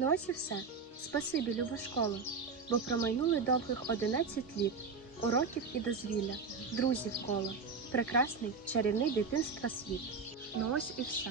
Ну ось і все. Спасибі, люба школа, бо промайнули довгих одинадцять літ, уроків і дозвілля, друзів коло, прекрасний чарівний дитинства світ. Ну ось і все.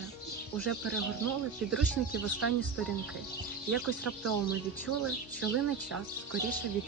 Уже перегорнули підручники в останні сторінки. Якось раптово ми відчули, що лине час скоріше від.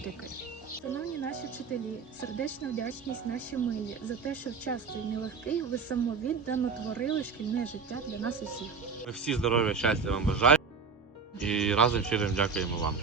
Шановні наші вчителі, сердечна вдячність наші милі за те, що в час цей нелегкий ви самовіддано творили шкільне життя для нас усіх. Ми всі здоров'я, щастя вам бажаємо і разом щирим дякуємо вам.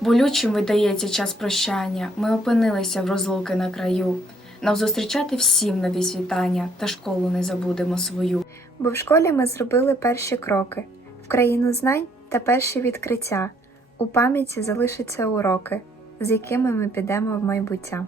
Болючим видається час прощання. Ми опинилися в розлуки на краю. Нам зустрічати всім нові світання, та школу не забудемо свою. Бо в школі ми зробили перші кроки в країну знань та перші відкриття. У пам'яті залишаться уроки, з якими ми підемо в майбуття.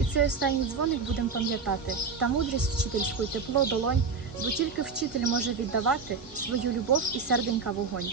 І цей останній дзвоник будемо пам'ятати та мудрість вчительську й тепло долонь, бо тільки вчитель може віддавати свою любов і серденька вогонь.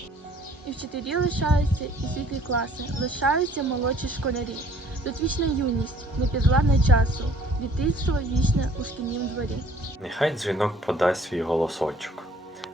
І вчителі лишаються, і світлі класи, лишаються молодші школярі. Тут вічна юність, непідвладна часу, дитинство вічне у шкільнім дворі. Нехай дзвінок подасть свій голосочок,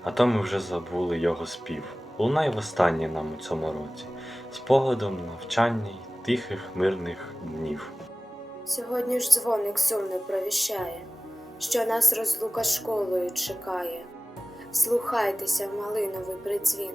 а то ми вже забули його спів. Лунай востаннє нам у цьому році, з поглядом навчання й тихих мирних днів. Сьогодні ж дзвоник сумно провіщає, що нас розлука школою чекає. Слухайтеся в малиновий придзвін,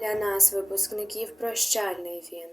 для нас, випускників, прощальний він.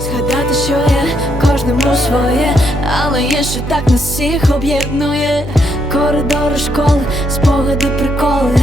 Згадати, що є кожному своє, але є, що так нас всіх об'єднує. Коридори школи, спогади, приколи,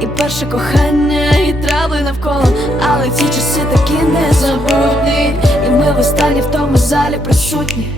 і перше кохання, і трави навколо. Але ці часи такі незабутні, і ми в останні в тому залі присутні.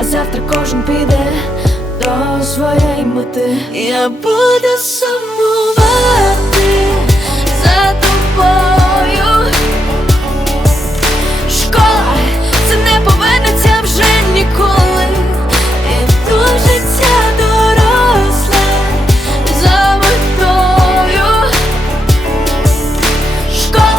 А завтра кожен піде до своєї мети. Я буду сумувати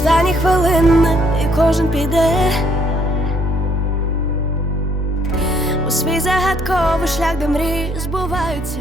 Останні хвилини і кожен піде у свій загадковий шлях, де мрії збуваються.